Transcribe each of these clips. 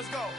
Let's go.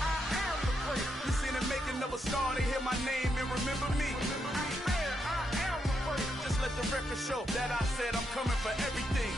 I am the first. You seen the making of a star, they hear my name and remember me. I am the first. Just let the record show that I said I'm coming for everything.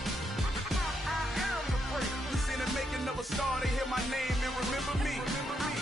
I am the first. You seen the making of a star, they hear my name and remember me. I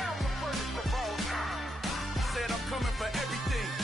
am the first of all time. Said I'm coming for everything.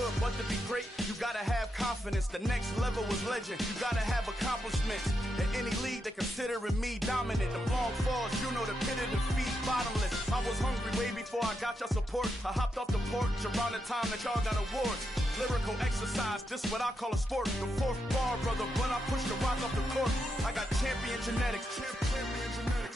Good, but to be great, you gotta have confidence. The next level was legend. You gotta have accomplishments. In any league, they considering me dominant. The long falls, you know the pit of defeat, bottomless. I was hungry way before I got your support. I hopped off the porch around the time that y'all got awards. Lyrical exercise, this what I call a sport. The fourth bar, brother, when I push the rock off the court. I got champion genetics. Champion genetics.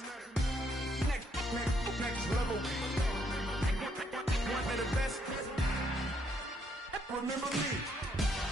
Remember me.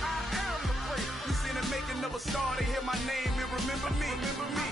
I am the first. You seen the making of a star, they hear my name and remember me. Remember me.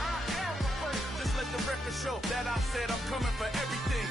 I am the first. Just let the record show that I said I'm coming for everything.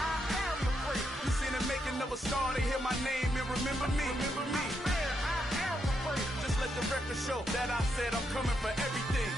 I am the first. You seen the making of a star, they hear my name and remember me. Remember me. I am the first. Just let the record show that I said I'm coming for everything.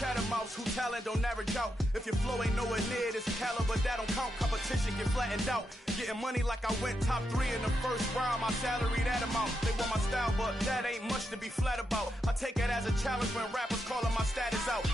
Catamounts who talent don't average out. If your flow ain't nowhere near this caliber, that don't count. Competition get flattened out. Getting money like I went top three in the first round. My salary that amount. They want my style, but that ain't much to be flat about. I take it as a challenge when rappers calling my status out.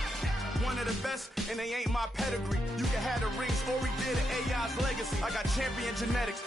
One of the best, and they ain't my pedigree. You can have the rings, or we did it, AI's legacy. I got champion genetics.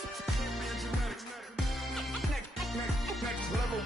Next, next, next level.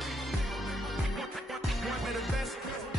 One of the best.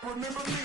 Remember me.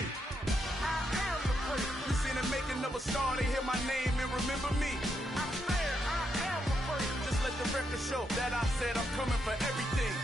I am the first. You seen the making of a star, they hear my name and remember me. I swear I am the first. Just let the record show that I said I'm coming for everything.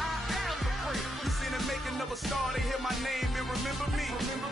I am the first. You seen the making of a star, they hear my name and remember me. Remember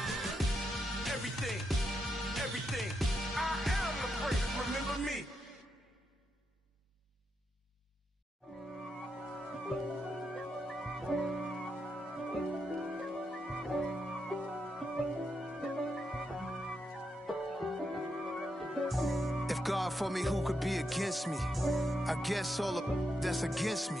Guess all the that's against me.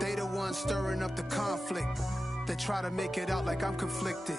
They the ones stirring up the conflict. They try to make it out like I'm conflicted.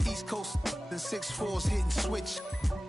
East Coast and six fours hitting switch.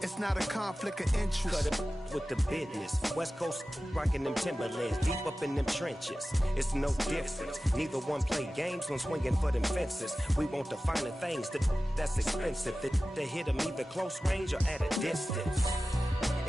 It's not a conflict of interest. Cut it with the business. West Coast rocking them Timberlands, deep up in them trenches. It's no difference. Neither one play games when swinging for them fences. We want the finer things that that's expensive. They hit them either close range or at a distance.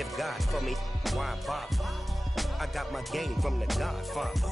If God for me, why bother? I got my game from the Godfather.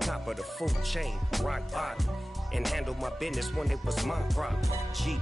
Top of the food chain, rock bottom. And handled my business when it was my problem. G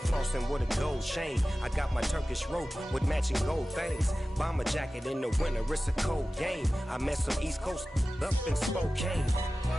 flossing with a gold chain. I got my Turkish rope with matching gold things. Bomber jacket in the winter, it's a cold game. I met some East Coast up in Spokane.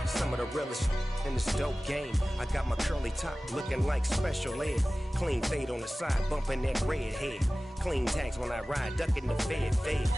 Some of the realest in this dope game. I got my curly top looking like special ed. Clean fade on the side, bumping that red head. Clean tags when I ride, ducking the fed feds.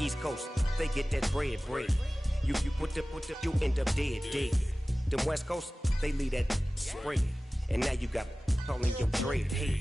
East Coast, they get that bread bread. You you put the put the you end up dead dead. Them West Coast, they leave that spread. And now you got calling your dread head.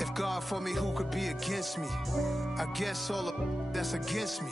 If God for me, who could be against me? I guess all the that's against me.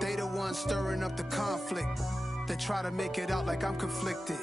They the ones stirring up the conflict. They try to make it out like I'm conflicted.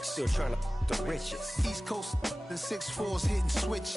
Still trying to the riches. East Coast and six fours hitting switch.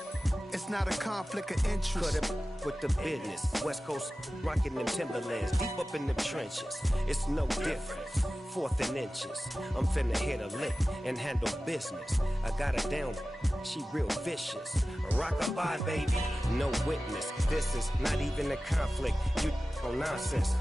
It's not a conflict of interest. Cut it with the business. West Coast rocking them Timberlands, deep up in them trenches. It's no difference. Fourth and inches. I'm finna hit a lick and handle business. I got her down. She real vicious. Rock a Rockabye, baby. No witness. This is not even a conflict. You on nonsense.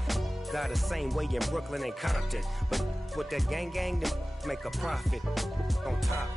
Got the same way in Brooklyn and Compton. But with that gang gang, make a profit on top.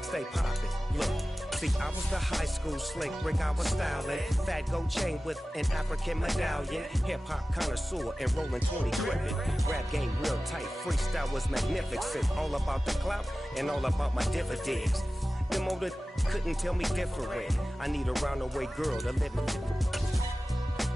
Stay poppin'. Look. See, I was the high school slick Rick, I was styling. Fat gold chain with an African medallion. Hip hop connoisseur and rolling 20 crippin'. Rap game real tight, freestyle was magnificent. All about the clout and all about my dividends. them older couldn't tell me different. I need a roundaway girl to live me.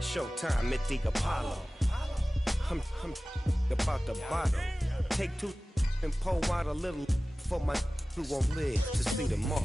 Showtime at. I'm, I'm about the bottle. Take two and pour out a little for my who won't live to see tomorrow.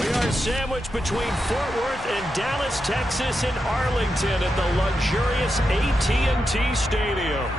We are sandwiched between Fort Worth and Dallas, Texas, and Arlington at the luxurious AT&T Stadium.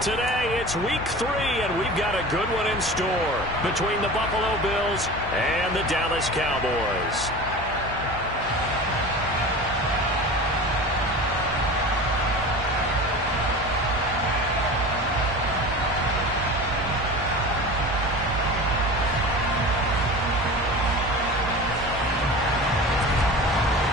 Today, it's week three, and we've got a good one in store between the Buffalo Bills and the Dallas Cowboys.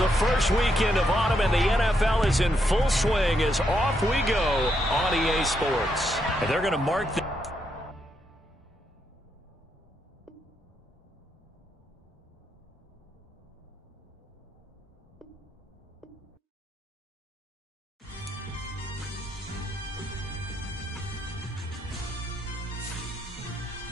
The first weekend of autumn, and the NFL is in full swing as off we go on EA Sports. And they're going to mark the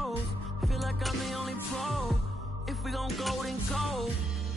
pros. Feel like I'm the only pro. If we gon' go, then go.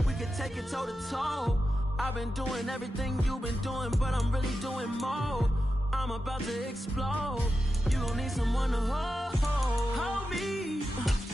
We could take it toe to toe. I've been doing everything you've been doing, but I'm really doing more. I'm about to explode. You gon' need someone to hold. Hold me.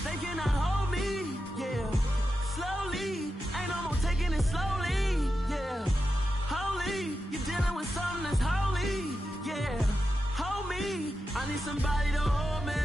They cannot hold me. Yeah. Slowly. Ain't no more taking it slowly. Yeah. Holy. You're dealing with something that's holy. Yeah. Hold me. I need somebody to hold me.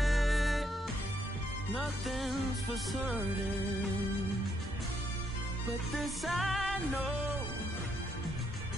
Nothing's for certain. But this I know.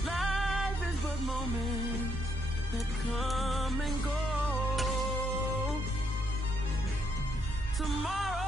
Life is but moments that come and go. Tomorrow,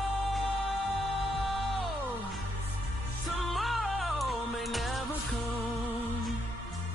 tomorrow may never come,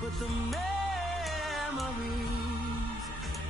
but the memories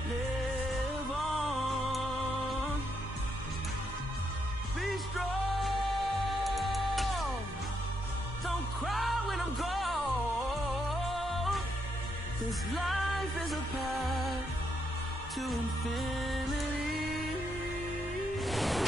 live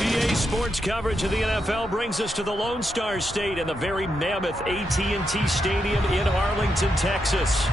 EA Sports coverage of the NFL brings us to the Lone Star State and the very mammoth AT&T Stadium in Arlington, Texas.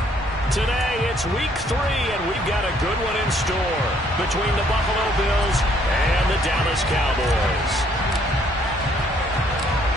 Today, it's week three, and we've got a good one in store between the Buffalo Bills and the Dallas Cowboys.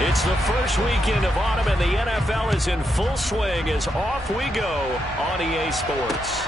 It's the first weekend of autumn, and the NFL is in full swing as off we go on EA Sports.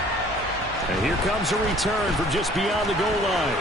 And here comes a return from just beyond the goal line.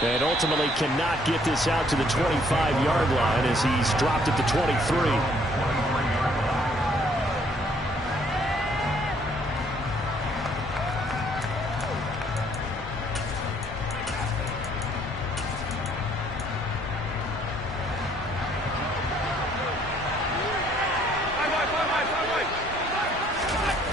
And ultimately cannot get this out to the 25-yard line as he's dropped at the 23.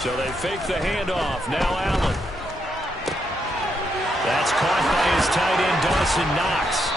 Fake the handoff. Now Allen. That's caught by his tight end, Dawson Knox.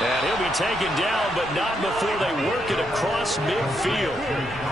And he'll be taken down, but not before they work it across midfield.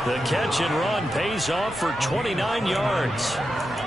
The catch and run pays off for 29 yards.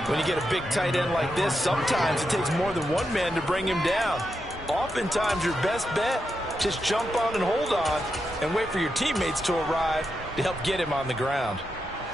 When you get a big tight end like this, sometimes it takes more than one man to bring him down. Oftentimes, your best bet, just jump on and hold on and wait for your teammates to arrive to help get him on the ground.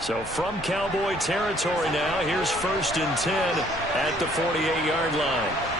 So from Cowboy territory now, here's first and 10 at the 48-yard line.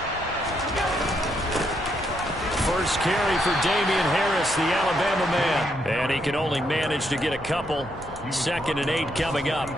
First carry for Damien Harris, the Alabama man. And he can only manage to get a couple. Second and eight coming up.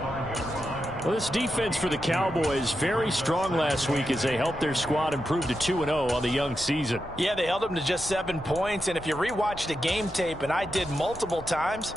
Well, this defense for the Cowboys very strong last week as they helped their squad improve to 2-0 on the young season. Yeah, they held them to just seven points. And if you rewatch the game tape, and I did multiple times,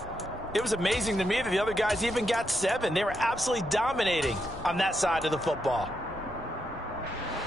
it was amazing to me that the other guys even got seven. They were absolutely dominating on that side of the football.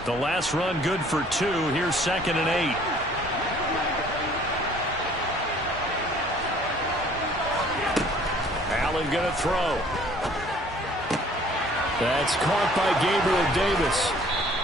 The last run good for two. Here's second and eight. Allen going to throw. That's caught by Gabriel Davis.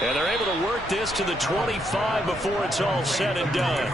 And they're able to work this to the 25 before it's all said and done.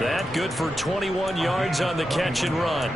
That good for 21 yards on the catch and run.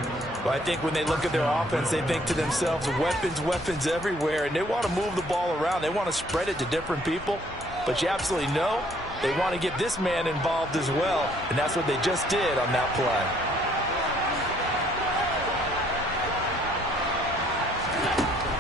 But I think when they look at their offense, they think to themselves, weapons, weapons everywhere, and they want to move the ball around. They want to spread it to different people. But you absolutely know they want to get this man involved as well, and that's what they just did on that play.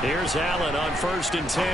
Here's Allen on first and 10.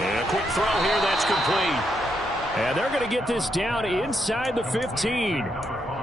And a quick throw here, that's complete. And they're going to get this down inside the 15.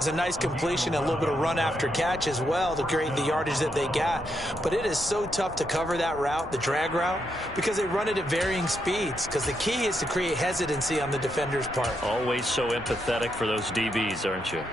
It's a nice completion, a little bit of run after catch as well to create the yardage that they got. But it is so tough to cover that route, the drag route, because they run it at varying speeds. Because the key is to create hesitancy on the defender's part. Always so empathetic for those DBs, aren't you?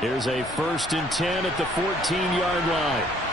Here's a first and 10 at the 14-yard line.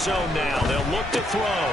Zone now. They'll look to throw.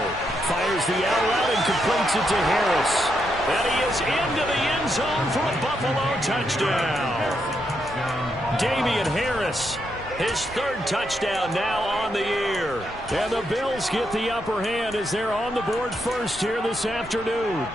Fires the out route and completes it to Harris. And he is into the end zone for a Buffalo touchdown. Damien Harris, his third touchdown now on the year. And the Bills get the upper hand as they're on the board first here this afternoon.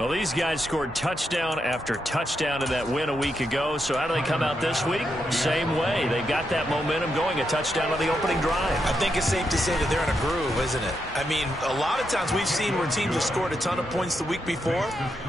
Well, these guys scored touchdown after touchdown in that win a week ago. So how do they come out this week? Same way. They got that momentum going, a touchdown on the opening drive. I think it's safe to say that they're in a groove, isn't it? I mean, a lot of times we've seen where teams have scored a ton of points the week before.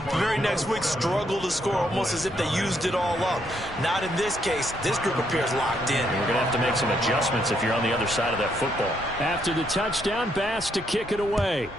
The very next week struggle to score almost as if they used it all up. Not in this case. This group appears locked in. We're going to have to make some adjustments if you're on the other side of that football. After the touchdown, Bass to kick it away.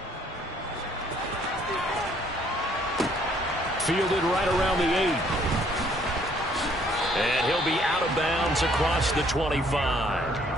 Fielded right around the eight. And he'll be out of bounds across the 25.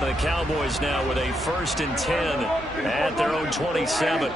And the Cowboys now with a first and 10 at their own 27.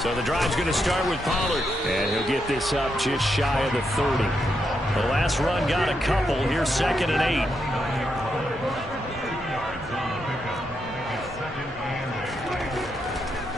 So the drive's going to start with Pollard. And he'll get this up just shy of the 30. The last run got a couple. Here's second and eight.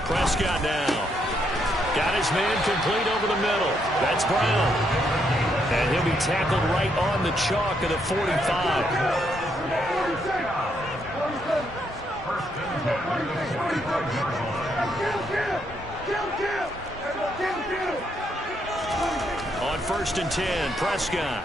Prescott now. Got his man complete over the middle. That's Brown. And he'll be tackled right on the chalk of the 45. On first and 10, Prescott.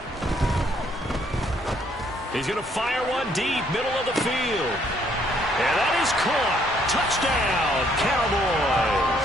He's going to fire one deep, middle of the field. And that is caught. Touchdown, Cowboys.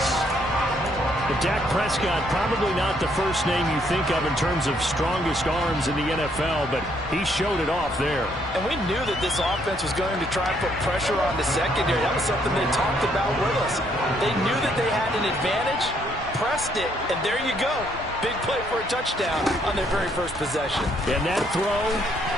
But Dak Prescott, probably not the first name you think of in terms of strongest arms in the NFL, but he showed it off there. And we knew that this offense was going to try and put pressure on the secondary. That was something they talked about with us. They knew that they had an advantage, pressed it, and there you go. Big play for a touchdown on their very first possession. And that throw,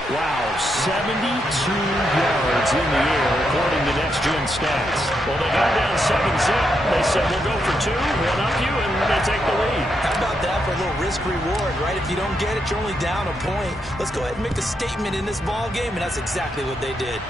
wow, 72 yards in the air, according to Next Gen Stats. Well, they got down 7 zip. They said, we'll go for two, one up you, and they take the lead. How about that for a little risk-reward, right? If you don't get it, you're only down a point. Let's go ahead and make a statement in this ball game, and that's exactly what they did.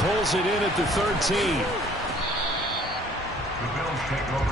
Pulls it in at the 13. The Bills take over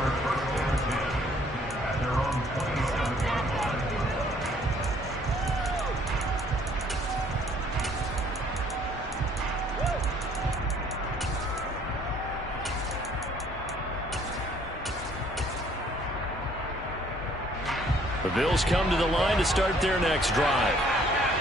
Bills come to the line to start their next drive.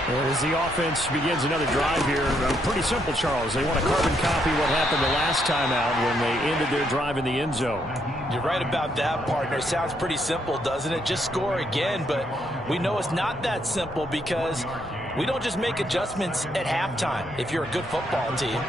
As the offense begins another drive here, uh, pretty simple, Charles. They want to carbon copy what happened the last time out when they ended their drive in the end zone. You're right about that, partner. Sounds pretty simple, doesn't it? Just score again, but we know it's not that simple because we don't just make adjustments at halftime if you're a good football team.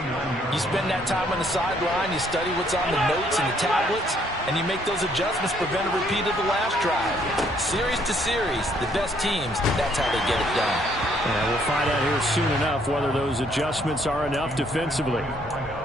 You spend that time on the sideline, you study what's on the notes and the tablets, and you make those adjustments, prevent a repeat of the last drive. Series to series, the best teams, that's how they get it done. And we'll find out here soon enough whether those adjustments are enough defensively.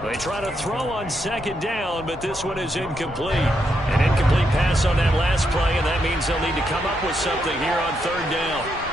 They try to throw on second down, but this one is incomplete. An incomplete pass on that last play, and that means they'll need to come up with something here on third down.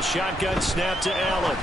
The shotgun snap to Allen.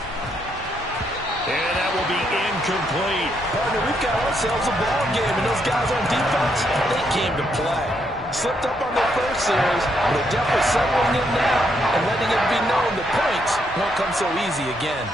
And that will be incomplete. Partner, we've got ourselves a ball game, and those guys on defense, they came to play. Slipped up on their first series, but they're definitely settling in now and letting it be known the points won't come so easy again.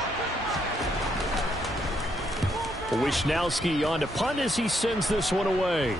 Wishnowsky on to punt as he sends this one away.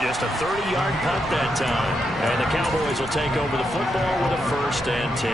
Just a 30-yard punt that time. And the Cowboys will take over the football with a first and 10.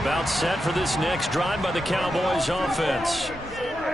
About set for this next drive by the Cowboys offense.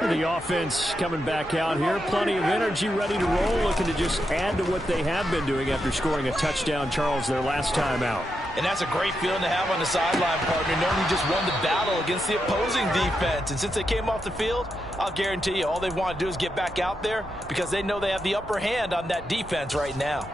The offense coming back out here. Plenty of energy, ready to roll, looking to just add to what they have been doing after scoring a touchdown, Charles, their last time out. And that's a great feeling to have on the sideline, partner, knowing you just won the battle against the opposing defense. And since they came off the field, I'll guarantee you all they want to do is get back out there because they know they have the upper hand on that defense right now.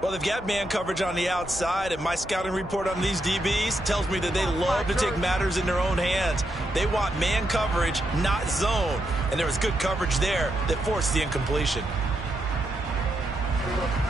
Well, they've got man coverage on the outside, and my scouting report on these DBs tells me that they oh, love to take matters in their own hands. They want man coverage, not zone. And there was good coverage there that forced the incompletion.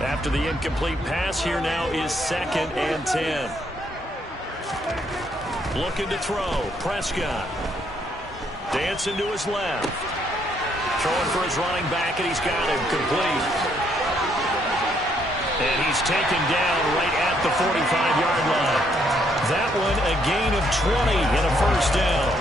After the incomplete pass, here now is second and 10. Looking to throw. Prescott. Dancing to his left. Throwing for his running back, and he's got him complete. Taken down right at the 45-yard line. That one a gain of 20 and a first down.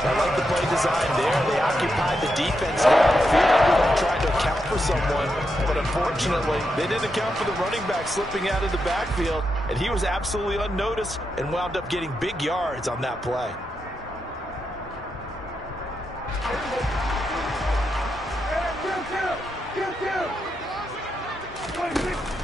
I like the play design there. They occupied the defense downfield. They tried to account for someone, but unfortunately, they didn't account for the running back slipping out of the backfield, and he was absolutely unnoticed and wound up getting big yards on that play.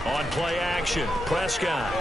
On play action, Prescott.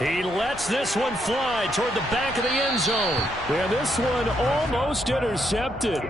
He lets this one fly toward the back of the end zone. And this one almost intercepted.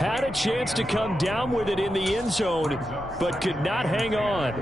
Had a chance to come down with it in the end zone, but could not hang on.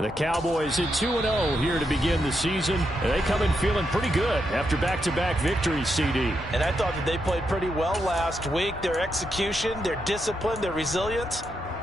The Cowboys at 2-0 here to begin the season. And they come in feeling pretty good after back-to-back -back victories, CD. And I thought that they played pretty well last week. Their execution, their discipline, their resilience,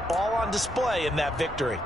all on display in that victory.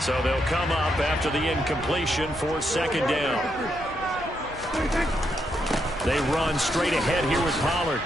So they'll come up after the incompletion for second down. They run straight ahead here with Pollard.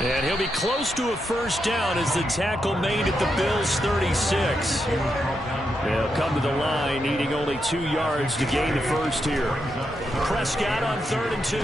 And he'll be close to a first down as the tackle made at the Bills' 36. They'll come to the line needing only two yards to gain the first here. Prescott on third and two.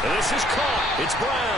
And this is caught. It's Brown.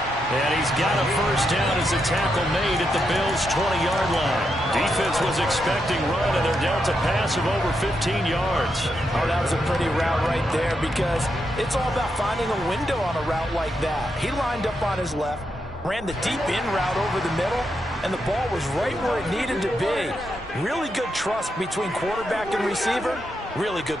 And he's got a first down as a tackle made at the Bills' 20-yard line. Defense was expecting run, and they're dealt a pass of over 15 yards. Oh, that was a pretty route right there because it's all about finding a window on a route like that. He lined up on his left, ran the deep in route over the middle, and the ball was right where it needed to be. Really good trust between quarterback and receiver. Really good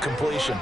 completion.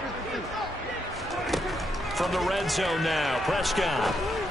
From the red zone now, Prescott.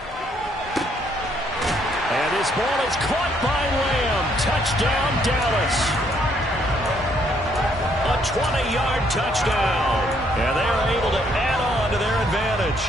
And this ball is caught by Lamb. Touchdown, Dallas. A 20-yard touchdown. And they are able to add on to their advantage.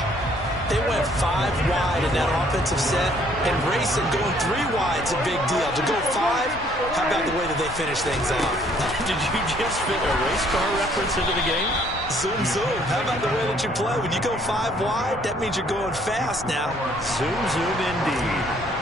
They went five wide in that offensive set, and racing going three wide is a big deal. To go five, how about the way that they finish things out? Did you just fit a race car reference into the game? Zoom, zoom. How about the way that you play? When you go five wide, that means you're going fast now. Zoom, zoom indeed.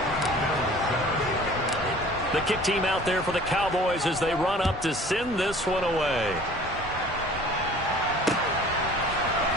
The kick team out there for the Cowboys as they run up to send this one away.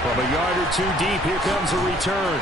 From a yard or two deep, here comes a return.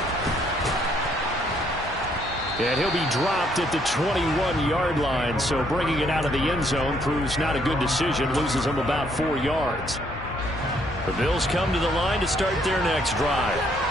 And he'll be dropped at the 21-yard line, so bringing it out of the end zone proves not a good decision, loses him about four yards. The Bills come to the line to start their next drive.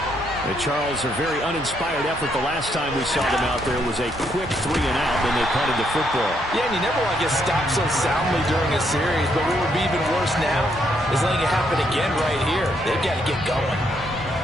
And Charles, a very uninspired effort the last time we saw them out there was a quick three and out when they punted the football. Yeah, and you never want to get stopped so soundly during a series, but what would be even worse now is letting it happen again right here. They've got to get going.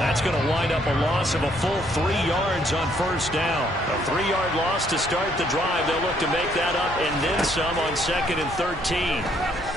That's going to wind up a loss of a full three yards on first down. A three-yard loss to start the drive. They'll look to make that up and then some on second and 13.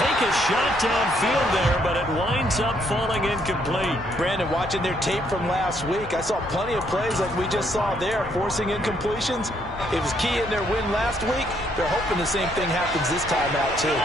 Take a shot downfield there, but it winds up falling incomplete. Brandon, watching their tape from last week, I saw plenty of plays like we just saw there, forcing incompletions. It was key in their win last week. They're hoping the same thing happens this time out, too.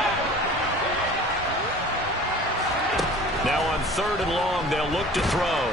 Now on third and long, they'll look to throw.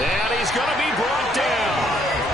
And he's going to be brought down.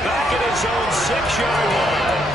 Back at his own six-yard line.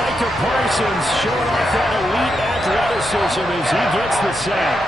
Micah Parsons showing off that elite athleticism as he gets the sack.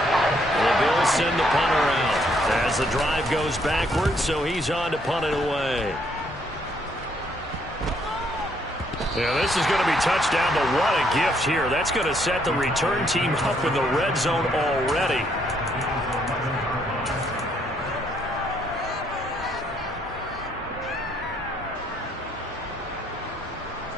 The Bills send the punter out as the drive goes backwards, so he's on to punt it away. Yeah, this is going to be touchdown, but what a gift here. That's going to set the return team up in the red zone already.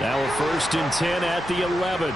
Now a first and 10 at the 11.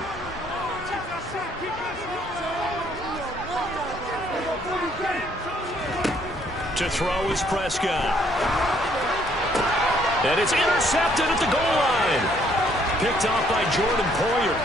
To throw is Prescott. And it's intercepted at the goal line. Picked off by Jordan Poyer.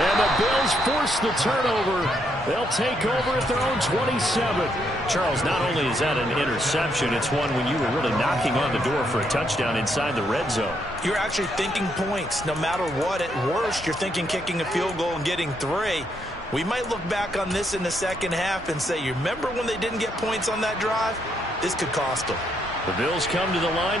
And the Bills force the turnover. They'll take over at their own 27. Charles, not only is that an interception, it's one when you were really knocking on the door for a touchdown inside the red zone. You're actually thinking points. No matter what, at worst, you're thinking kicking a field goal and getting three. We might look back on this in the second half and say, you remember when they didn't get points on that drive? This could cost them. The Bills come to the line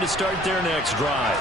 to start their next drive.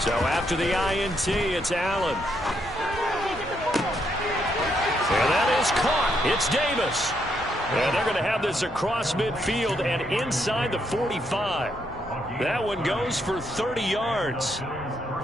So after the INT, it's Allen. And that caught. It's Davis. And they're going to have this across midfield and inside the 45. That one goes for 30 yards.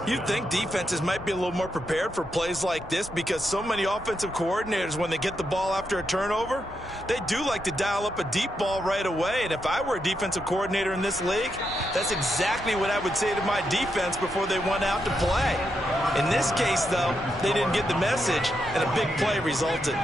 You'd think defenses might be a little more prepared for plays like this because so many offensive coordinators, when they get the ball after a turnover, they do like to dial up a deep ball right away. And if I were a defensive coordinator in this league, that's exactly what I would say to my defense before they went out to play. In this case, though, they didn't get the message, and a big play resulted.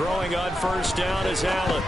Throwing on first down is Allen.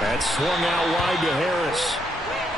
That's swung out wide to Harris.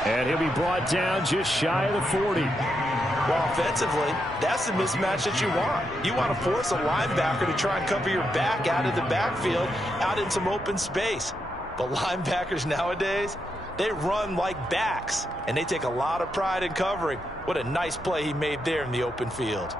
And he'll be brought down just shy of the 40. Well, offensively, that's the mismatch that you want. You want to force a linebacker to try and cover your back out of the backfield, out in some open space. But linebackers nowadays, they run like backs, and they take a lot of pride in covering. What a nice play he made there in the open field.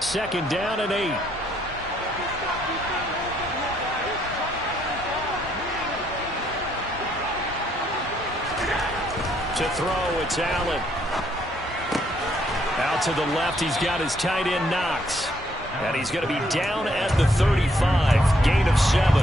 Second down and eight. To throw, it's Allen. Out to the left, he's got his tight end Knox. And he's going to be down at the 35. Gain of seven.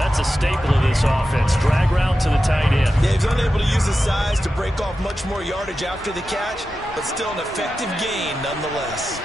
That's a staple of this offense. Drag route to the tight end. Yeah, he's unable to use his size to break off much more yardage after the catch, but still an effective gain nonetheless.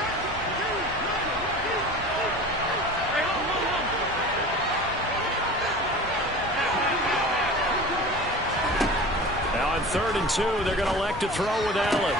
Now on third and two, they're going to elect to throw with Allen.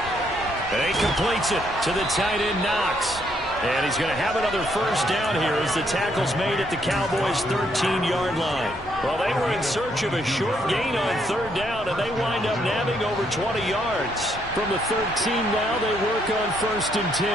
And he completes it to the tight end Knox. And he's going to have another first down here as the tackle's made at the Cowboys' 13-yard line. Well, they were in search of a short gain on third down, and they wind up nabbing over 20 yards. From the 13 now, they work on first and 10.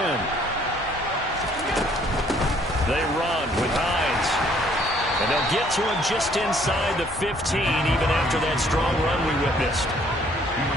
They run with Hines. And they'll get to him just inside the 15, even after that strong run we witnessed.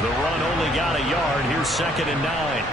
The run only got a yard. Here's second and nine.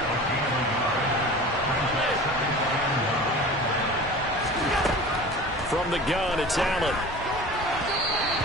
From the gun, it's Allen.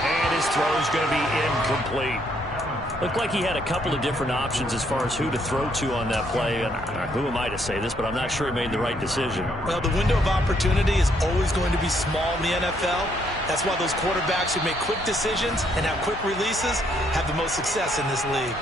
And his throw is going to be incomplete. Looked like he had a couple of different options as far as who to throw to on that play. And uh, who am I to say this, but I'm not sure he made the right decision. Well, the window of opportunity is always going to be small in the NFL. That's why those quarterbacks who make quick decisions and have quick releases have the most success in this league.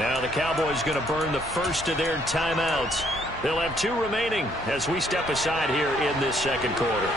Now the Cowboys are going to burn the first of their timeouts. They'll have two remaining as we step aside here in this second quarter.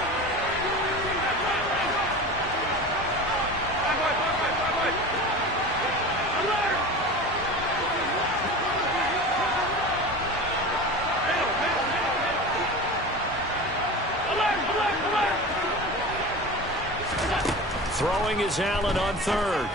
Throwing is Allen on third.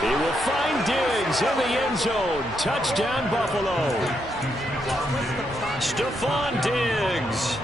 He will find Diggs in the end zone. Touchdown, Buffalo. Stefon Diggs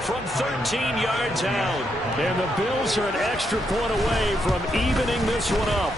from 13 yards out. And the Bills are an extra point away from evening this one up.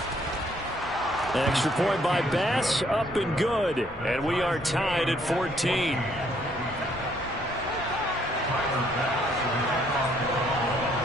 Extra point by Bass, up and good. And we are tied at 14.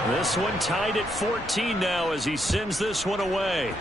This one tied at 14 now as he sends this one away.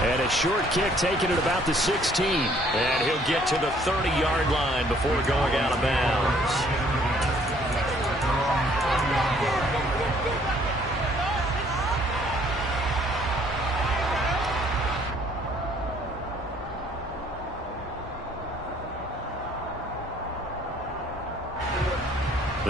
And a short kick taken at about the 16. And he'll get to the 30-yard line before going out of bounds.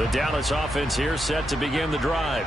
The Dallas offense here set to begin the drive.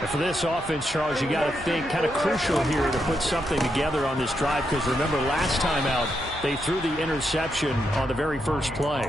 And for this offense, Charles, you got to think kind of crucial here to put something together on this drive because remember last time out they threw the interception on the very first play.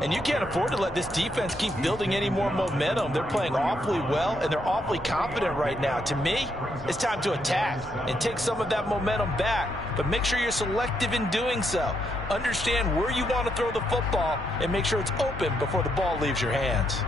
And you can't afford to let this defense keep building any more momentum. They're playing awfully well, and they're awfully confident right now. To me, it's time to attack and take some of that momentum back, but make sure you're selective in doing so. Understand where you want to throw the football and make sure it's open before the ball leaves your hands.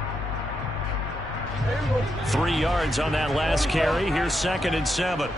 Three yards on that last carry. Here's second and seven.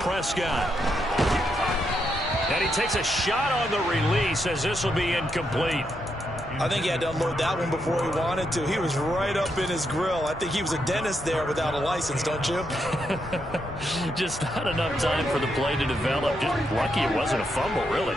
Prescott. And he takes a shot on the release as this will be incomplete. I think he had to unload that one before he wanted to. He was right up in his grill. I think he was a dentist there without a license, don't you? Just not enough time for the play to develop. Just lucky it wasn't a fumble, really.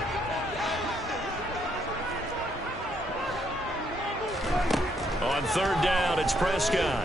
On third down, it's Prescott.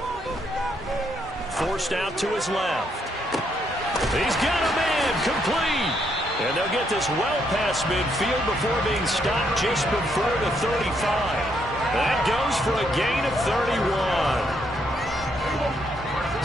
Forced out to his left. He's got a man complete. And they'll get this well past midfield before being stopped just before the 35. That goes for a gain of 31.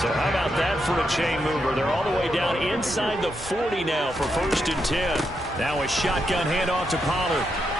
So how about that for a chain mover? They're all the way down inside the 40 now for first and 10. Now a shotgun handoff to Pollard.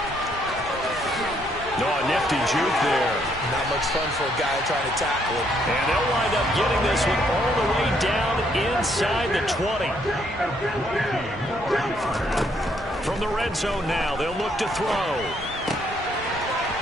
A nifty juke there. Not much fun for a guy trying to tackle him. And they'll wind up getting this one all the way down inside the 20. From the red zone now, they'll look to throw.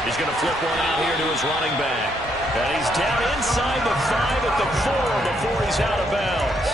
He's going to flip one out here to his running back. And he's down inside the five at the four before he's out of bounds.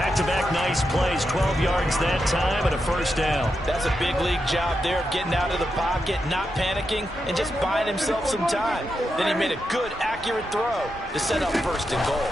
Back-to-back -back nice plays, 12 yards that time and a first down. That's a big league job there of getting out of the pocket, not panicking, and just buying himself some time. Then he made a good, accurate throw to set up first and goal.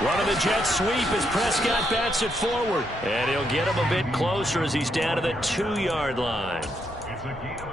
Running the jet sweep as Prescott bats it forward. And he'll get him a bit closer as he's down to the two-yard line.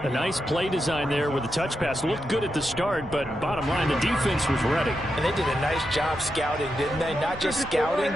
A nice play design there with the touch pass. Looked good at the start, but bottom line, the defense was ready. And they did a nice job scouting, didn't they? Not just scouting,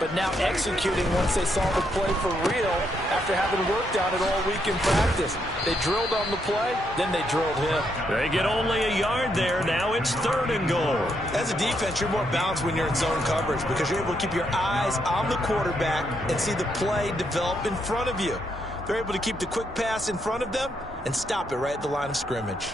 but now executing once they saw the play for real after having worked on it all week in practice. They drilled on the play, then they drilled him. They get only a yard there. Now it's third and goal. As a defense, you're more balanced when you're in zone coverage because you're able to keep your eyes on the quarterback and see the play develop in front of you. They're able to keep the quick pass in front of them and stop it right at the line of scrimmage.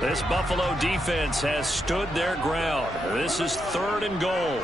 This Buffalo defense has stood their ground. This is third and goal.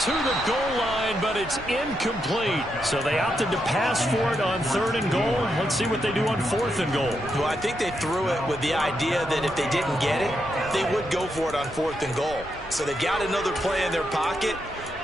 To the goal line, but it's incomplete. So they opted to pass for it on third and goal. Let's see what they do on fourth and goal. Well, I think they threw it with the idea that if they didn't get it, they would go for it on fourth and goal. So they got another play in their pocket.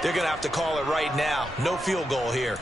They're going to have to call it right now. No field goal here.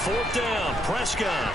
Fourth down, Prescott.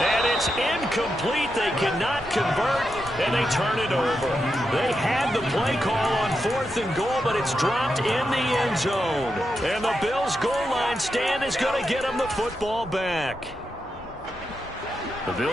And it's incomplete. They cannot convert, and they turn it over. They had the play call on fourth and goal, but it's dropped in the end zone. And the Bills' goal line stand is going to get them the football back.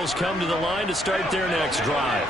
Bills come to the line to start their next drive.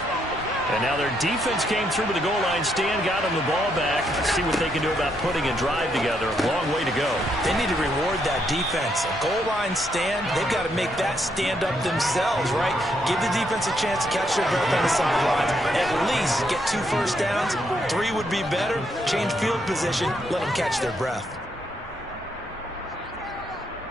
And now their defense came through with the goal line stand, got them the ball back. See what they can do about putting a drive together. Long way to go. They need to reward that defense. A goal line stand, they've got to make that stand up themselves, right? Give the defense a chance to catch their breath on the sidelines. At least get two first downs. Three would be better. Change field position. Let them catch their breath.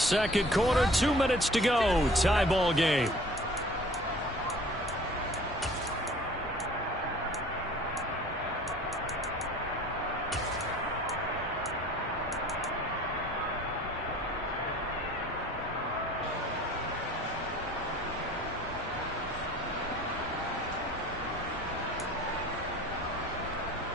Second quarter, two minutes to go. Tie ball game.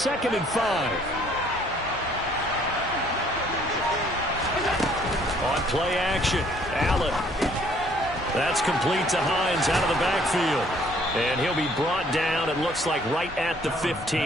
Second and five. On play action, Allen. That's complete to Hines out of the backfield. And he'll be brought down, it looks like, right at the 15.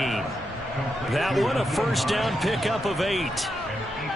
That one, a first down pickup of eight.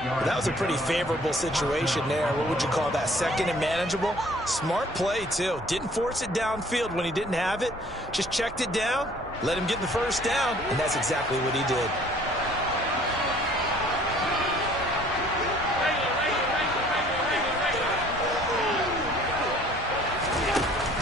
That was a pretty favorable situation there. What would you call that? Second and manageable? Smart play, too. Didn't force it downfield when he didn't have it. Just checked it down, let him get the first down, and that's exactly what he did.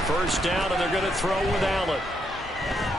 First down, and they're going to throw with Allen.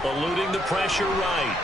Eluding the pressure right.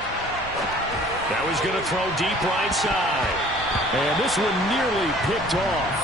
Now he's going to throw deep right side. And this one nearly picked off.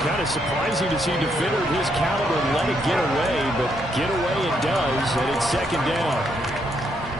Kind of surprising to see a defender of his caliber let it get away, but get away it does, and it's second down.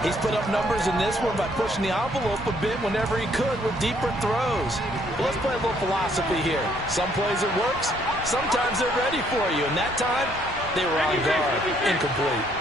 He's put up numbers in this one by pushing the envelope a bit whenever he could with deeper throws. But let's play a little philosophy here. Some plays it works, sometimes they're ready for you, and that time they were on guard. Incomplete.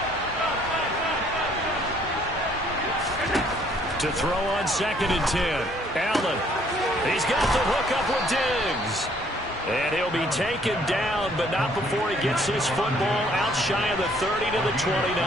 to throw on second and ten. Allen, he's got the hook up with Diggs. And he'll be taken down, but not before he gets his football out shy of the 30 to the 29.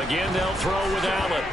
Again, they'll throw with Allen.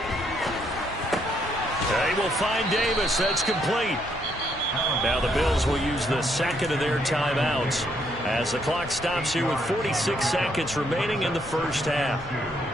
They will find Davis. That's complete. Now the Bills will use the second of their timeouts as the clock stops here with 46 seconds remaining in the first half.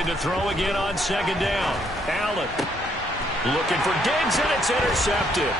Looking to throw again on second down. Allen looking for Diggs, and it's intercepted.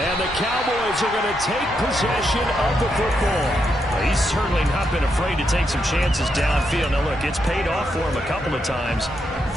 And the Cowboys are going to take possession of the football. He's certainly not been afraid to take some chances downfield. Now, look, it's paid off for him a couple of times.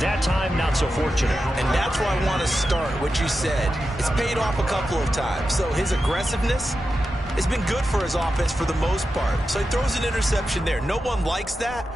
That time, not so fortunate. And that's where I want to start, what you said. It's paid off a couple of times. So his aggressiveness has been good for his offense for the most part. So he throws an interception there. No one likes that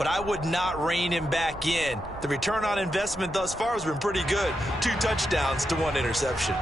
but I would not rein him back in. The return on investment thus far has been pretty good. Two touchdowns to one interception.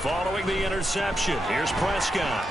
Following the interception, here's Prescott.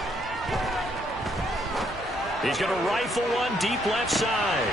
He's going to rifle one deep left side.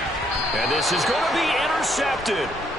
And this is going to be intercepted.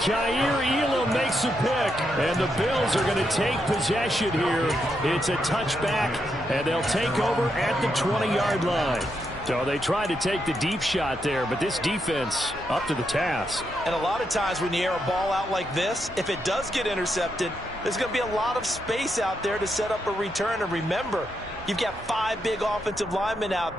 Kaiir Elam makes a pick, and the Bills are going to take possession here. It's a touchback, and they'll take over at the 20-yard line. So they tried to take the deep shot there, but this defense up to the task. And a lot of times when you air a ball out like this, if it does get intercepted, there's going to be a lot of space out there to set up a return. And remember, you've got five big offensive linemen out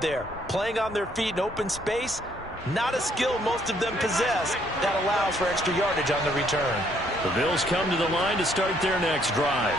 there playing on their feet in open space. Not a skill most of them possess that allows for extra yardage on the return. The Bills come to the line to start their next drive.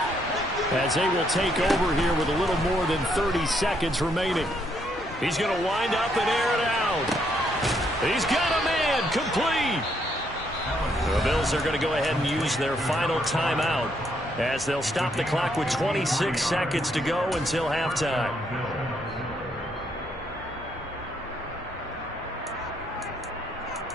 As they will take over here with a little more than 30 seconds remaining. He's going to wind up and air it out. He's got a man complete. The Bills are going to go ahead and use their final timeout as they'll stop the clock with 26 seconds to go until halftime.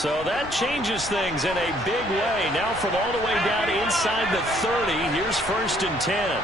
So that changes things in a big way. Now from all the way down inside the 30, here's first and 10.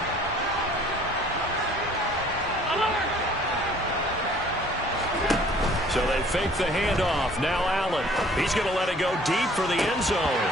So they fake the handoff. Now Allen. He's going to let it go deep for the end zone.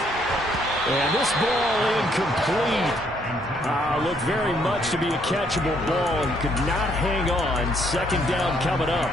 And this ball incomplete. Uh, looked very much to be a catchable ball. He could not hang on. Second down coming up.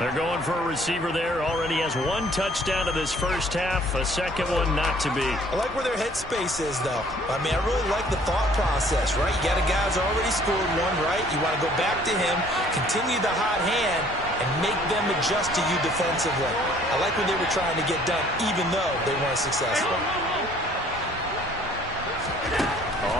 They're going for a receiver there. Already has one touchdown of this first half. A second one not to be. I like where their headspace is, though. I mean, I really like the thought process, right? You got a guy who's already scored one, right? You want to go back to him, continue the hot hand, and make them adjust to you defensively. I like what they were trying to get done, even though they weren't successful.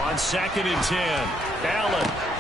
On second and 10, Allen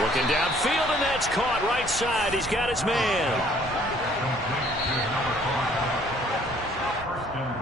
Looking downfield, and that's caught right side. He's got his man.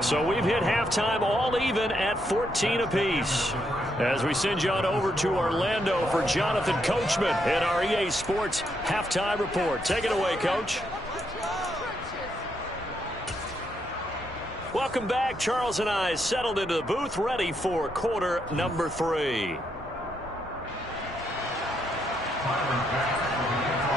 So we've hit halftime all even at 14 apiece. As we send on over to Orlando for Jonathan Coachman in our EA Sports halftime report. Take it away, Coach. Welcome back. Charles and I settled into the booth ready for quarter number three.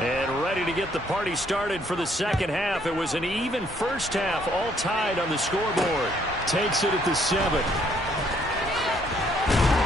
And ready to get the party started for the second half. It was an even first half, all tied on the scoreboard. Takes it at the seven.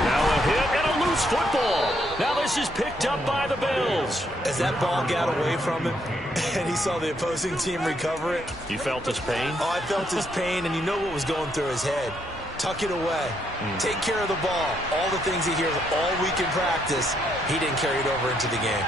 Now a hit and a loose football. Now this is picked up by the Bills. As that ball got away from him and he saw the opposing team recover it. You felt his pain? Oh, I felt his pain, and you know what was going through his head tuck it away, mm. take care of the ball. All the things he hears all week in practice, he didn't carry it over into the game.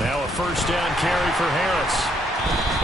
Now a first down carry for Harris.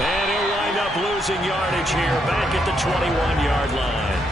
And he'll wind up losing yardage here back at the 21-yard line.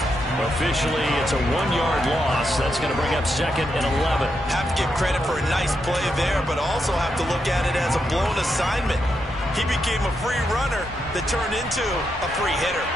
Officially, it's a one-yard loss. That's going to bring up second and 11. Have to give credit for a nice play there, but also have to look at it as a blown assignment. He became a free runner that turned into a free hitter.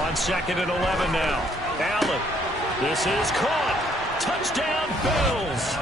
On second and 11 now. Allen. This is caught. Touchdown, Bills.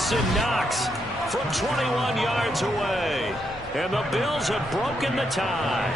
Dawson Knox from 21 yards away. And the Bills have broken the tie.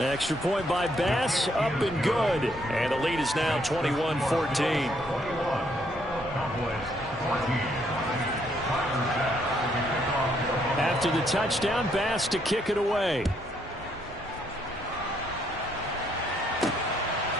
Extra point by Bass, up and good. And the lead is now 21-14. After the touchdown, Bass to kick it away.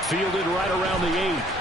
Fielded right around the eight.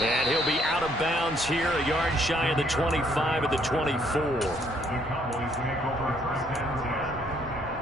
And he'll be out of bounds here, a yard shy of the 25 at the 24. The Cowboys take over first and 10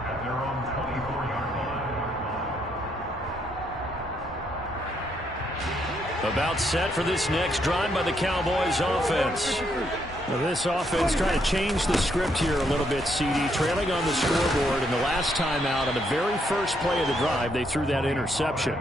at their own 24-yard line. About set for this next drive by the Cowboys offense. Now this offense trying to change the script here a little bit, CD. Trailing on the scoreboard, and the last time out on the very first play of the drive, they threw that interception.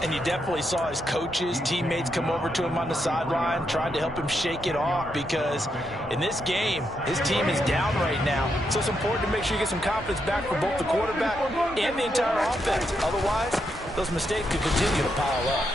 And you definitely saw his coaches, teammates come over to him on the sideline, tried to help him shake it off because in this game, his team is down right now. So it's important to make sure you get some confidence back for both the quarterback and the entire offense. Otherwise, those mistakes could continue to pile up.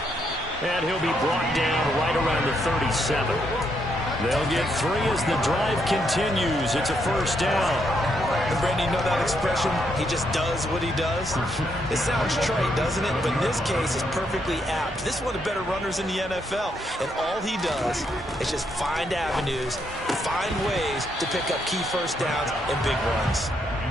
And he'll be brought down right around the 37. They'll get three as the drive continues. It's a first down. And Brandon, you know that expression? He just does what he does. it sounds trite, doesn't it? But in this case, it's perfectly apt. This is one of the better runners in the NFL. And all he does is just find avenues, find ways to pick up key first downs and big runs.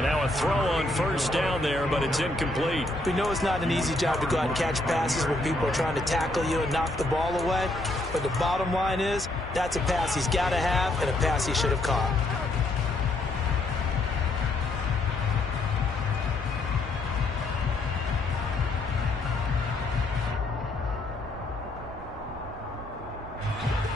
And now a throw on first down there, but it's incomplete. We know it's not an easy job to go out and catch passes when people are trying to tackle you and knock the ball away. But the bottom line is, that's a pass he's got to have and a pass he should have caught.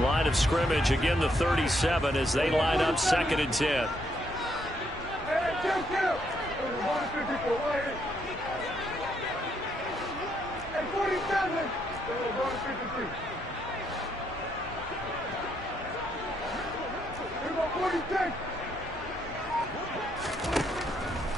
Line of scrimmage, again the 37 as they line up second and 10.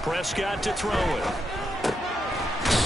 Prescott to throw it.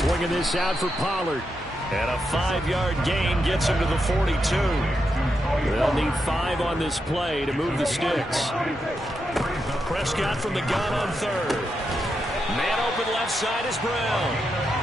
Swinging this out for Pollard. And a five-yard gain gets him to the 42. They'll need five on this play to move the sticks. Prescott from the gun on third. Man open left side is Brown.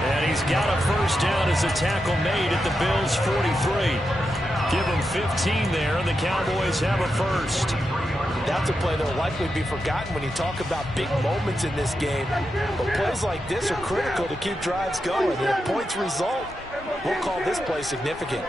And he's got a first down as a tackle made at the Bills' 43. Give him 15 there, and the Cowboys have a first. That's a play that will likely be forgotten when you talk about big moments in this game. But plays like this are critical to keep drives going. And if points result, we'll call this play significant.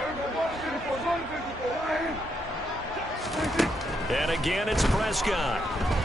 And again, it's Prescott.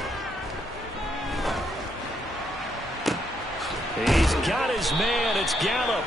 He's got his man. It's Gallup.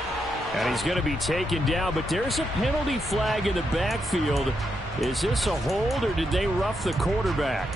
And he's going to be taken down, but there's a penalty flag in the backfield. Is this a hold, or did they rough the quarterback?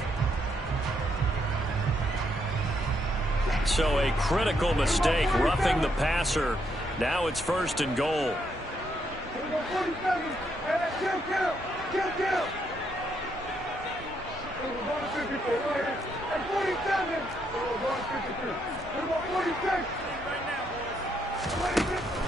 So a critical mistake, roughing the passer. Now it's first and goal.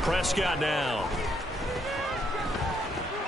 Prescott now.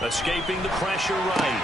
Escaping the pressure right.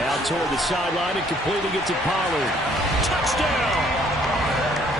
Out toward the sideline and completing it to Pollard. Touchdown!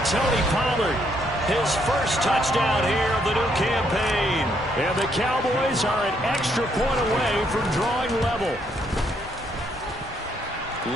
Tony Pollard, his first touchdown here of the new campaign. And the Cowboys are an extra point away from drawing level.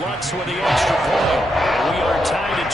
Lutz with the extra point. And we are tied at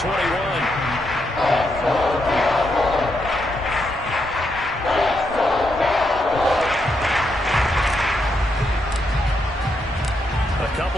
21.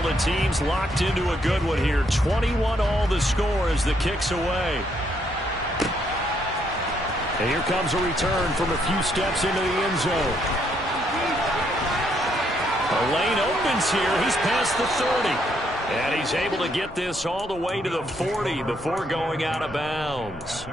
Couple of teams locked into a good one here. 21 all the score as the kicks away. And here comes a return from a few steps into the end zone. A lane opens here. He's past the 30. And he's able to get this all the way to the 40 before going out of bounds.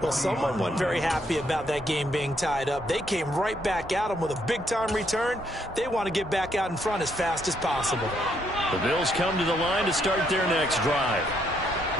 Well, someone wasn't very happy about that game being tied up. They came right back at him with a big-time return. They want to get back out in front as fast as possible. The Bills come to the line to start their next drive.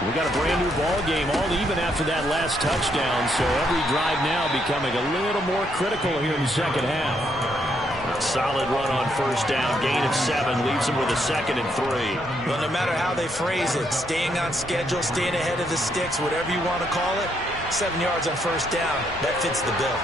We got a brand new ball game, all even after that last touchdown, so every drive now becoming a little more critical here in the second half. Solid run on first down. Gain of seven leaves them with a second and three. Well, no matter how they phrase it, staying on schedule, staying ahead of the sticks, whatever you want to call it, seven yards on first down, that fits the bill.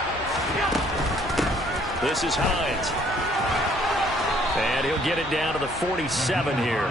This is Hines. And he'll get it down to the 47 here.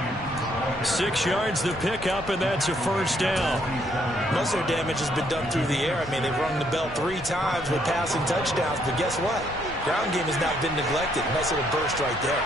Six yards the pickup, and that's a first down. Most of their damage has been done through the air. I mean, they've rung the bell three times with passing touchdowns, but guess what? Ground game has not been neglected. Nice little burst right there.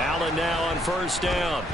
Allen now on first down.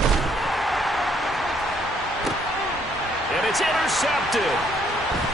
And it's intercepted.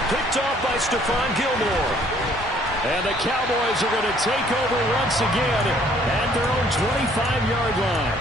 Picked off by Stephon Gilmore. And the Cowboys are going to take over once again at their own 25-yard line.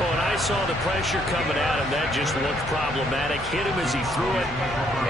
Oh, and I saw the pressure coming at him. That just looked problematic. Hit him as he threw it,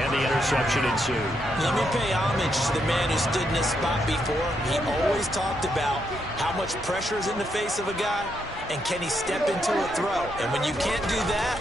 and the interception ensued. Let me pay homage to the man who stood in this spot before. He always talked about how much pressure is in the face of a guy, and can he step into a throw. And when you can't do that,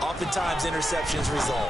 oftentimes interceptions result.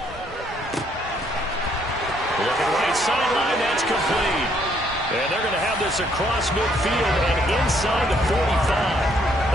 Look at right sideline. That's complete. And they're going to have this across midfield and inside the 45.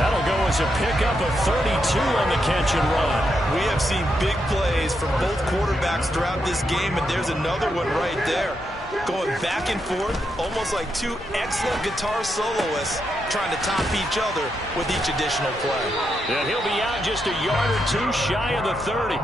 That'll go as a pickup of 32 on the catch and run. We have seen big plays from both quarterbacks throughout this game, and there's another one right there. Going back and forth, almost like two excellent guitar soloists trying to top each other with each additional play. And he'll be out just a yard or two shy of the 30.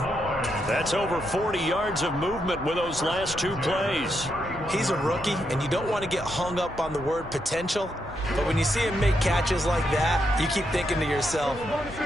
That's over 40 yards of movement with those last two plays. He's a rookie, and you don't want to get hung up on the word potential. But when you see him make catches like that, you keep thinking to yourself,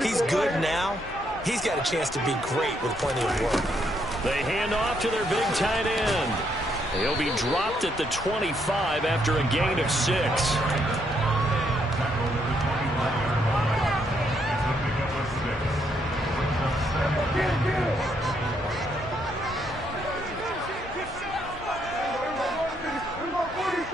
he's good now. He's got a chance to be great with plenty of work. They hand off to their big tight end. He'll be dropped at the 25 after a gain of six.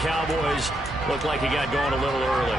Cowboys looked like he got going a little early.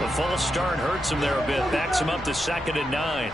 The false start hurts him there a bit. Backs him up to second and nine.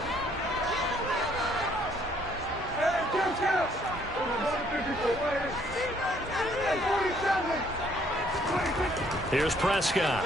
Here's Prescott.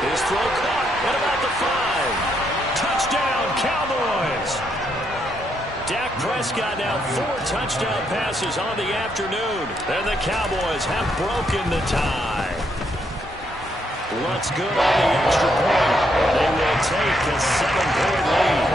His throw Prescott now four touchdown passes on the afternoon. And the Cowboys have broken the tie. Looks good on the extra point. They will take a seven-point lead.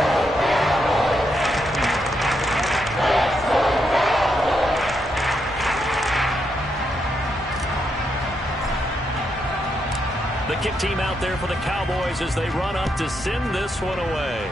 The kick team out there for the Cowboys as they run up to send this one away.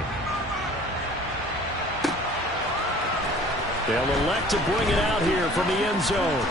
They'll elect to bring it out here from the end zone.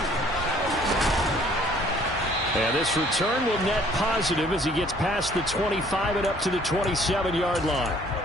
And this return will net positive as he gets past the 25 and up to the 27-yard line.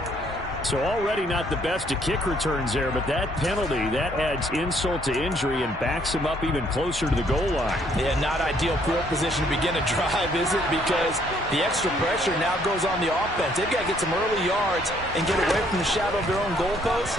So already not the best of kick returns there, but that penalty, that adds insult to injury and backs him up even closer to the goal line. Yeah, not ideal field position to begin a drive, is it? Because the extra pressure now goes on the offense. They've got to get some early yards and get away from the shadow of their own goalpost.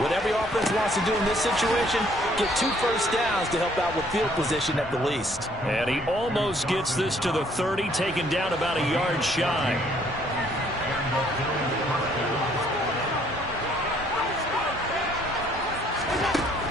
What every offense wants to do in this situation, get two first downs to help out with field position at the least. And he almost gets this to the 30, taken down about a yard shy.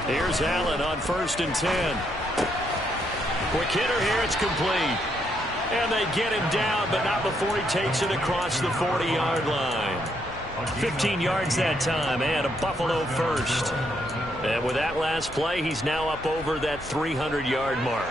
Here's Allen on first and 10. Quick hitter here, it's complete. And they get him down, but not before he takes it across the 40-yard line. 15 yards that time, and a Buffalo first. And with that last play, he's now up over that 300-yard mark.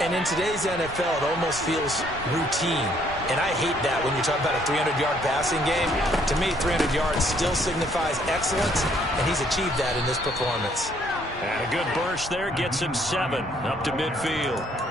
And in today's NFL, it almost feels routine. And I hate that when you talk about a 300-yard passing game. To me, 300 yards still signifies excellence, and he's achieved that in this performance. And a good burst there gets him seven up to midfield.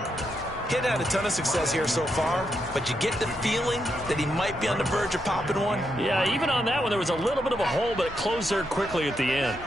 He had a ton of success here so far, but you get the feeling that he might be on the verge of popping one. Yeah, even on that one, there was a little bit of a hole, but it closed there quickly at the end.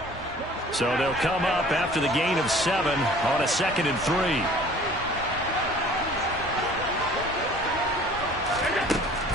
So they'll come up after the gain of seven on a second and three.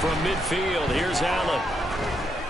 From midfield, here's Allen.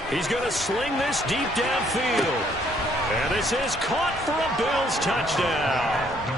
He's going to sling this deep downfield. And this is caught for a Bills touchdown.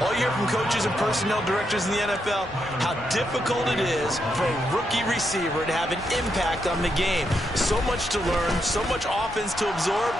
All you hear from coaches and personnel directors in the NFL how difficult it is for a rookie receiver to have an impact on the game. So much to learn, so much offense to absorb.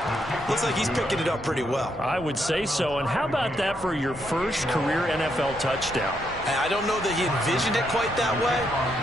Looks like he's picking it up pretty well. I would say so. And how about that for your first career NFL touchdown? I don't know that he envisioned it quite that way,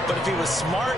but if he was smart,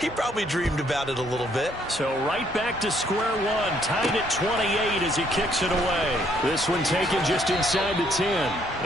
he probably dreamed about it a little bit. So right back to square one, tied at 28 as he kicks it away. This one taken just inside the 10.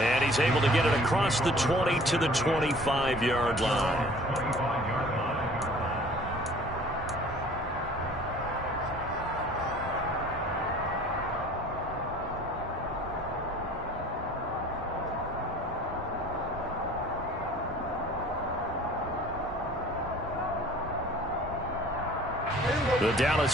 And he's able to get it across the 20 to the 25-yard line.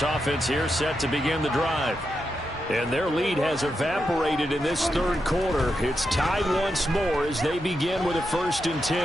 Offense here set to begin the drive. And their lead has evaporated in this third quarter. It's tied once more as they begin with a first and 10.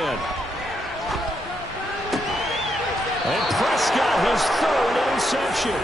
And Prescott, his third interception.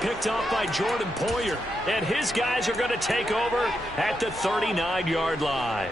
Picked off by Jordan Poyer. And his guys are going to take over at the 39-yard line.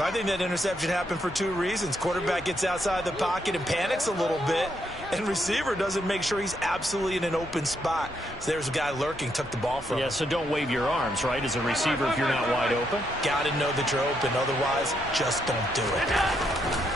I think that interception happened for two reasons. Quarterback gets outside the pocket and panics a little bit, and receiver doesn't make sure he's absolutely in an open spot. So there's a guy lurking, took the ball from Yeah, him. so don't wave your arms, right, as a receiver if you're not wide open. Got to know that you're open. Otherwise, just don't do it.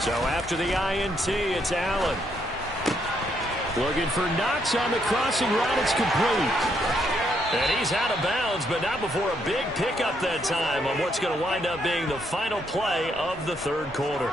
So after the INT, it's Allen. Looking for Knox on the crossing route. It's complete. And he's out of bounds, but not before a big pickup that time on what's going to wind up being the final play of the third quarter.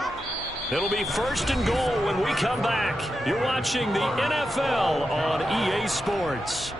It'll be first and goal when we come back. You're watching the NFL on EA Sports.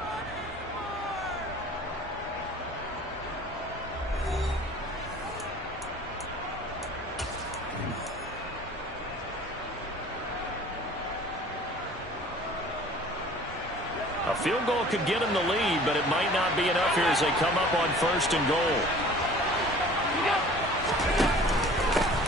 A field goal could get him the lead, but it might not be enough here as they come up on first and goal.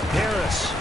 Harris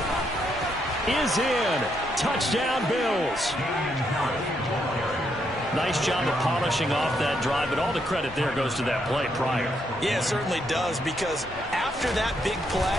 is in. Touchdown, Bills. Nice job of polishing off that drive, but all the credit there goes to that play prior. Yeah, it certainly does because after that big play,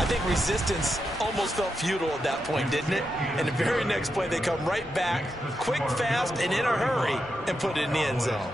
I think resistance almost felt futile at that point, didn't it? And the very next play, they come right back, quick, fast, and in a hurry, and put it in the end zone.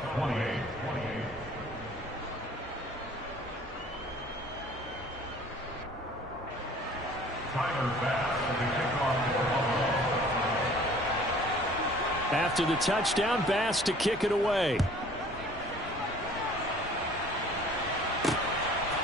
After the touchdown, Bass to kick it away.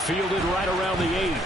Fielded right around the eight.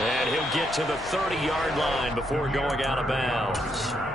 And he'll get to the 30-yard line before going out of bounds.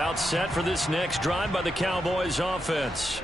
About set for this next drive by the Cowboys offense.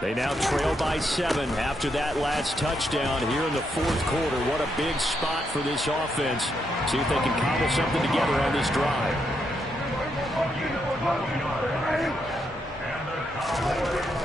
They now trail by seven after that last touchdown here in the fourth quarter. What a big spot for this offense. See if they can cobble something together on this drive.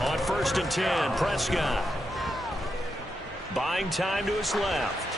On first and 10, Prescott. Buying time to his left.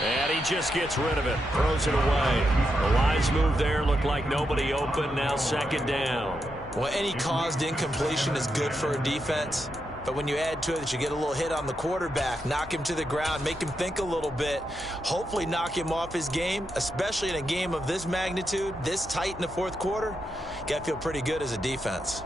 And he just gets rid of it. Throws it away. The lines move there. Look like nobody open. Now second down. Well, any caused incompletion is good for a defense. But when you add to it that you get a little hit on the quarterback, knock him to the ground, make him think a little bit, hopefully knock him off his game, especially in a game of this magnitude, this tight in the fourth quarter, you got to feel pretty good as a defense.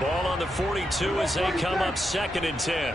Ball on the 42 as they come up second and 10.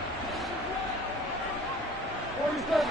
47.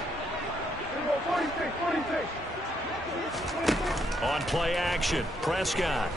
46, 46. On play action, Prescott.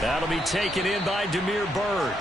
That'll be taken in by Demir Bird.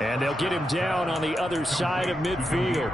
And they'll get him down on the other side of midfield.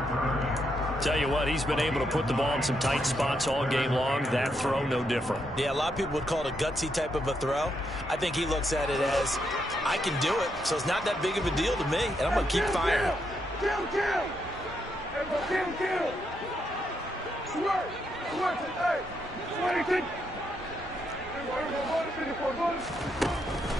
Tell you what, he's been able to put the ball in some tight spots all game long. That throw, no different. Yeah, a lot of people would call it a gutsy type of a throw. I think he looks at it as, I can do it, so it's not that big of a deal to me, and I'm going to keep firing. Kill, kill! Kill,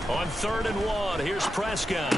On third and one, here's Prescott.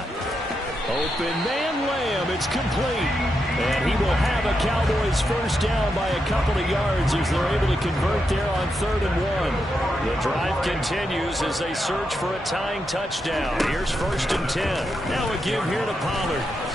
Open man Lamb, it's complete. And he will have a Cowboys first down by a couple of yards as they're able to convert there on third and one. The drive continues as they search for a tying touchdown. Here's first and ten. Now a give here to Pollard.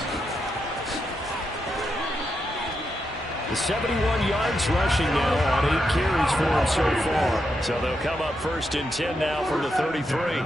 The 71 yards rushing now on eight carries for him so far. So they'll come up first and 10 now from the 33.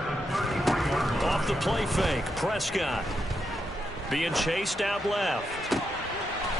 Off the play fake, Prescott. Being chased out left.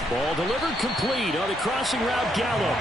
Ball delivered complete on the crossing route Gallup.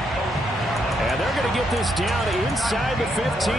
And they're going to get this down inside the 15.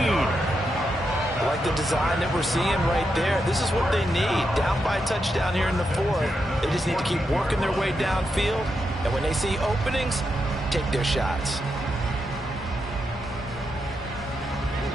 Like the design that we're seeing right there. This is what they need. Down by touchdown here in the fourth. They just need to keep working their way downfield. And when they see openings, take their shots.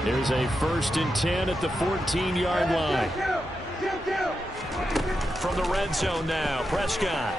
There's a first and 10 at the 14-yard line. From the red zone now, Prescott.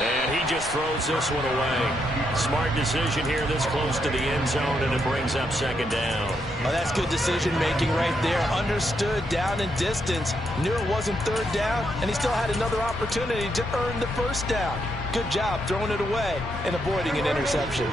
And he just throws this one away. Smart decision here this close to the end zone, and it brings up second down. Well, that's good decision making right there. Understood down and distance. Knew it wasn't third down, and he still had another opportunity to earn the first down. Good job throwing it away and avoiding an interception.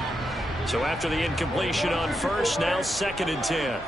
So after the incompletion on first, now second and 10.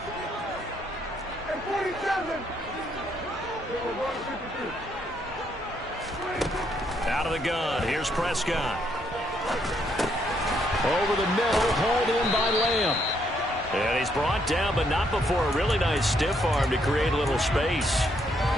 Out of the gun. Here's Prescott. Over the middle, hauled in by Lamb. And he's brought down, but not before a really nice stiff arm to create a little space.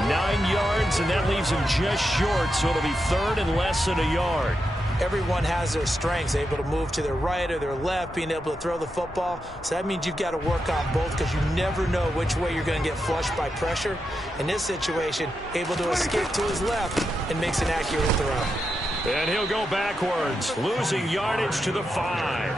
Nine yards, and that leaves him just short, so it'll be third and less than a yard. Everyone has their strengths, able to move to their right or their left, being able to throw the football. So that means you've got to work on both because you never know which way you're going to get flushed by pressure. In this situation, able to escape to his left and makes an accurate throw. And he'll go backwards, losing yardage to the five.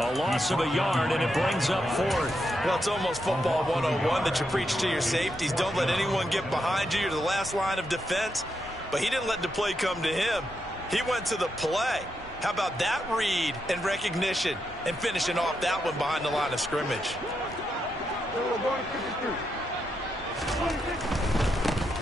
A loss of a yard, and it brings up fourth. Well, it's almost football 101 that you preach to your safeties. Don't let anyone get behind you. You're the last line of defense. But he didn't let the play come to him. He went to the play. How about that read and recognition and finishing off that one behind the line of scrimmage?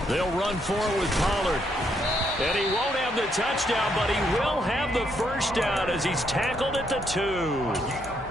They'll run for it with Pollard. And he won't have the touchdown, but he will have the first down as he's tackled at the two.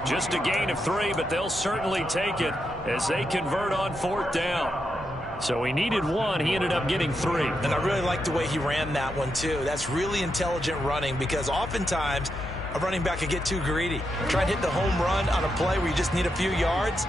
Just a gain of three, but they'll certainly take it as they convert on fourth down. So he needed one. He ended up getting three. And I really like the way he ran that one, too. That's really intelligent running because oftentimes a running back can get too greedy. Try and hit the home run on a play where you just need a few yards.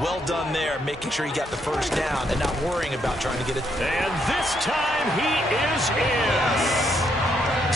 Well done there, making sure he got the first down and not worrying about trying to get it. And this time he is in.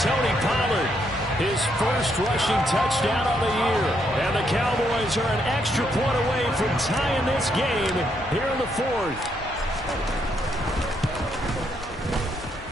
Tony Pollard, his first rushing touchdown of the year. And the Cowboys are an extra point away from tying this game here in the fourth.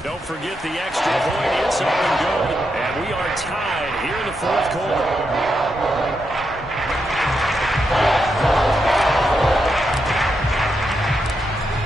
Don't forget the extra point. It's up and good. And we are tied here in the fourth quarter.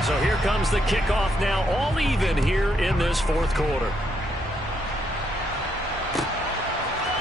So here comes the kickoff now, all even here in this fourth quarter.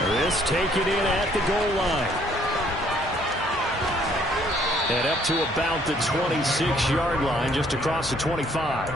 This take it in at the goal line. And up to about the 26-yard line, just across the 25.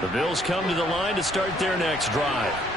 The Bills come to the line to start their next drive.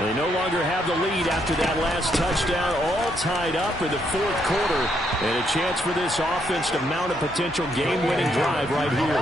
They no longer have the lead after that last touchdown, all tied up in the fourth quarter. And a chance for this offense to mount a potential game-winning drive right here.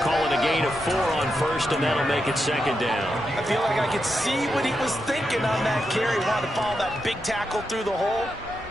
call it a gain of four on first, and that'll make it second down. I feel like I could see what he was thinking on that carry. Wanted to follow that big tackle through the hole.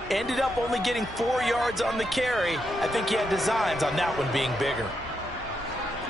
Ended up only getting four yards on the carry. I think he had designs on that one being bigger.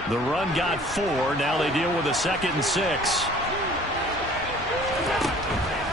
The run got four. Now they deal with a second and six.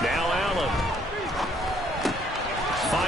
Now Allen.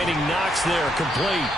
Finding Knox there, complete.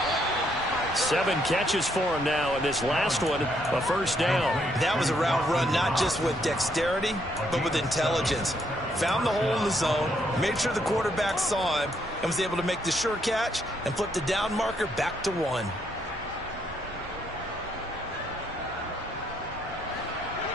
Seven catches for him now, and this last one, a first down. That was a route run not just with dexterity, but with intelligence. Found the hole in the zone, made sure the quarterback saw him, and was able to make the sure catch and flip the down marker back to one.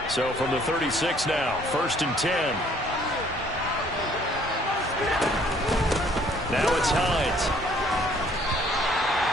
So from the 36 now, first and 10. Now it's Hines.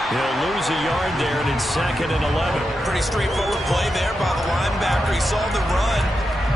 He'll lose a yard there, and it's second and 11. Pretty straightforward play there by the linebacker. He saw the run,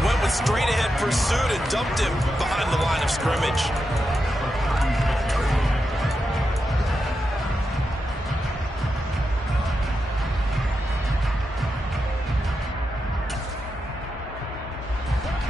went with straight-ahead pursuit, and dumped him behind the line of scrimmage.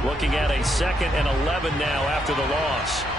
Looking at a second and 11 now after the loss.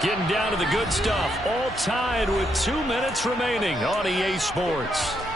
Getting down to the good stuff. All tied with two minutes remaining on EA Sports.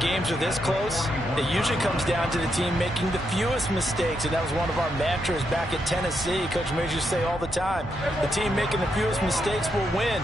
Games are this close, it usually comes down to the team making the fewest mistakes, and that was one of our mantras back at Tennessee. Coach Major say all the time, the team making the fewest mistakes will win.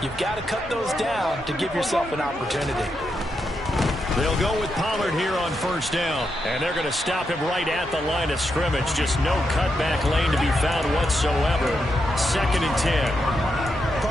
You've got to cut those down to give yourself an opportunity. They'll go with Pollard here on first down. And they're going to stop him right at the line of scrimmage. Just no cutback lane to be found whatsoever. Second and 10.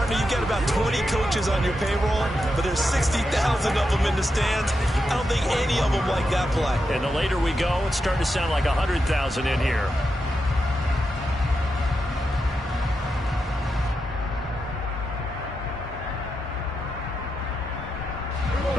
You've got about 20 coaches on your payroll, but there's 60,000 of them in the stands. I don't think any of them like that play. And the later we go, it's starting to sound like 100,000 in here.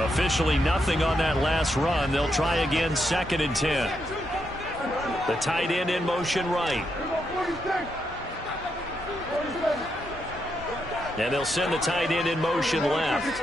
Officially nothing on that last run. They'll try again second and 10. The tight end in motion right. And they'll send the tight end in motion left.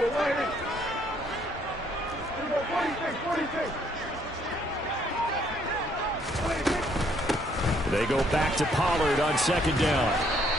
They go back to Pollard on second down.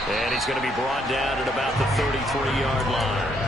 And he's going to be brought down at about the 33-yard line.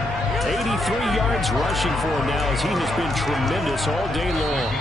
83 yards rushing for him now as he has been tremendous all day long.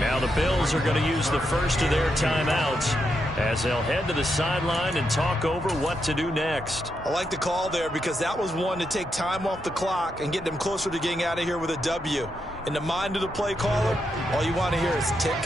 Now the Bills are going to use the first of their timeouts as they'll head to the sideline and talk over what to do next. I like the call there because that was one to take time off the clock and get them closer to getting out of here with a W. In the mind of the play caller, all you want to hear is tick,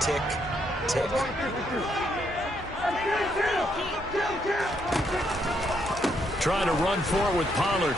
tick, tick. Trying to run for it with Pollard.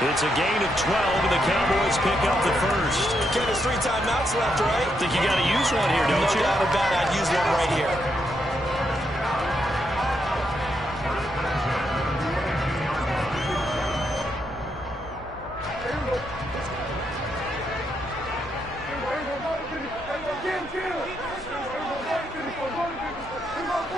It's a gain of 12, and the Cowboys pick up the first. Ken, there's three timeouts left, right? I think you got to use one here, don't no you? No doubt about it. I'd use one right here.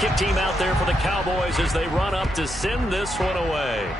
Kick team out there for the Cowboys as they run up to send this one away.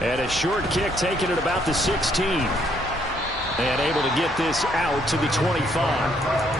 And a short kick taken at about the 16. And able to get this out to the 25.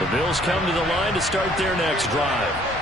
The Bills come to the line to start their next drive.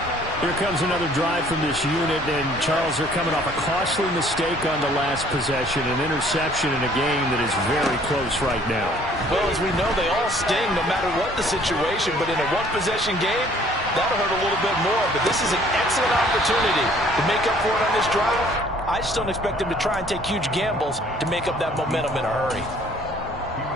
Here comes another drive from this unit, and Charles, they're coming off a costly mistake on the last possession, an interception in a game that is very close right now. Well, as we know, they all sting no matter what the situation, but in a one-possession game, that'll hurt a little bit more. But this is an excellent opportunity to make up for it on this drive. I just don't expect them to try and take huge gambles to make up that momentum in a hurry.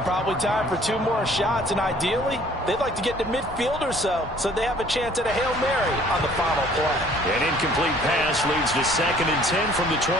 Probably time for two more shots, and ideally, they'd like to get to midfield or so, so they have a chance at a Hail Mary on the final play. An incomplete pass leads to second and 10 from the 25.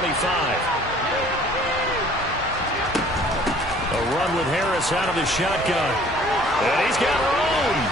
A run with Harris out of the shotgun. And he's got room.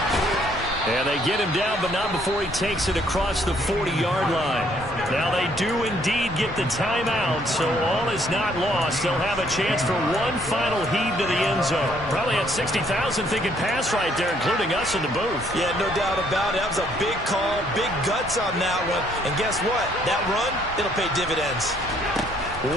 And they get him down, but not before he takes it across the 40-yard line. Now they do indeed get the timeout, so all is not lost. They'll have a chance for one final heave to the end zone. Probably had 60,000 thinking pass right there, including us in the booth. Yeah, no doubt about it. That was a big call, big guts on that one. And guess what? That run, it'll pay dividends.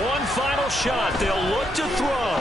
One final shot. They'll look to throw.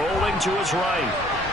Rolling to his right.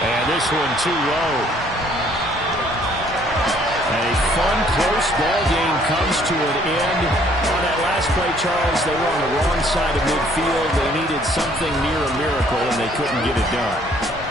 And this one too low. A fun, close ball game comes to an end. On that last play, Charles, they were on the wrong side of midfield. They needed something near a miracle, and they couldn't get it done.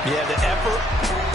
Yeah, the effort,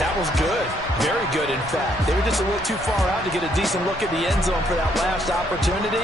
that was good. Very good, in fact. They were just a little too far out to get a decent look at the end zone for that last opportunity.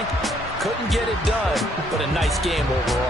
Couldn't get it done, but a nice game overall.